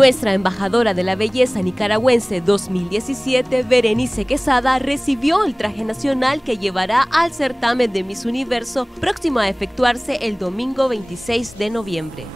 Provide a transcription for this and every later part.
Nuestra embajadora de la belleza nicaragüense 2017, Berenice Quesada, recibió el traje nacional que llevará al certamen de Miss Universo próximo a efectuarse el domingo 26 de noviembre.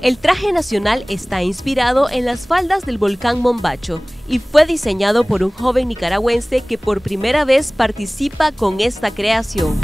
El traje nacional está inspirado en las faldas del volcán Mombacho y fue diseñado por un joven nicaragüense que por primera vez participa con esta creación.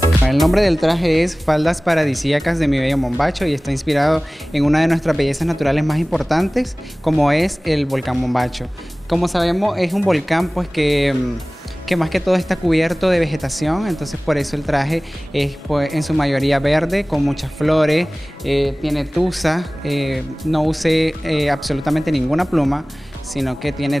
El nombre del traje es Faldas Paradisíacas de mi bello Mombacho y está inspirado en una de nuestras bellezas naturales más importantes, como es el volcán Mombacho. Como sabemos, es un volcán pues que mm, que más que todo está cubierto de vegetación, entonces por eso el traje es pues, en su mayoría verde, con muchas flores, eh, tiene tusa, eh, no use eh, absolutamente ninguna pluma, sino que tiene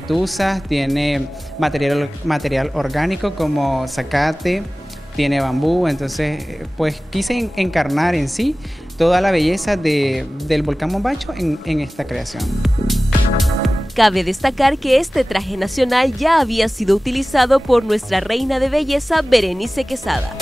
tusas, tiene material, material orgánico como zacate, tiene bambú, entonces pues quise encarnar en sí toda la belleza del volcán Mombacho en esta creación. Cabe destacar que este traje nacional ya había sido utilizado por nuestra reina de belleza Berenice Quesada.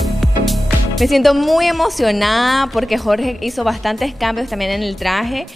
Me siento muy emocionada porque Jorge hizo bastantes cambios también en el traje.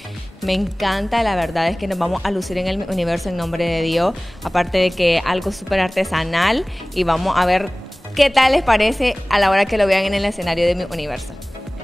Me encanta, la verdad es que nos vamos a lucir en el universo en nombre de Dios, aparte de que algo súper artesanal y vamos a ver qué tal les parece a la hora que lo vean en el escenario de mi universo.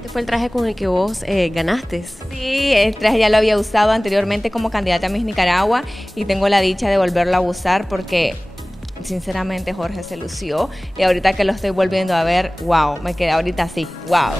Este fue el traje con el que vos eh, ganaste. Sí, el traje ya lo había usado anteriormente como candidata a Miss Nicaragua y tengo la dicha de volverlo a usar porque sinceramente Jorge se lució y ahorita que lo estoy volviendo a ver, wow, me quedé ahorita así, wow.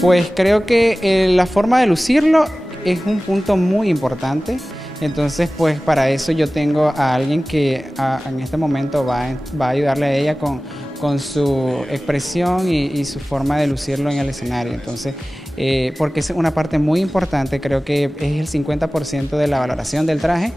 Pues creo que eh, la forma de lucirlo es un punto muy importante. Entonces, pues para eso yo tengo a alguien que en este momento va, va a ayudarle a ella con, con su expresión y, su forma de lucirlo en el escenario. Entonces, eh, porque es una parte muy importante, creo que es el 50% de la valoración del traje,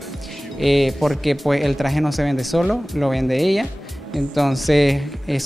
eh, porque pues el traje no se vende solo, lo vende ella. Entonces,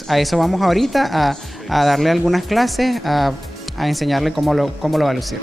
a eso vamos ahorita, a, darle algunas clases, a, enseñarle cómo lo, cómo lo va a lucir.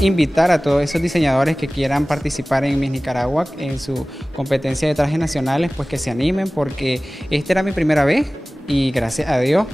Invitar a todos esos diseñadores que quieran participar en Miss Nicaragua en su competencia de trajes nacionales, pues que se animen porque esta era mi primera vez y gracias a Dios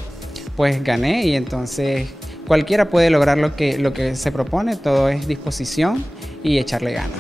pues gané y entonces cualquiera puede lograr lo que, lo que se propone, todo es disposición y echarle ganas.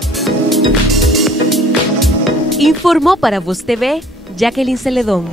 Informó para Voz TV Jacqueline Celedón.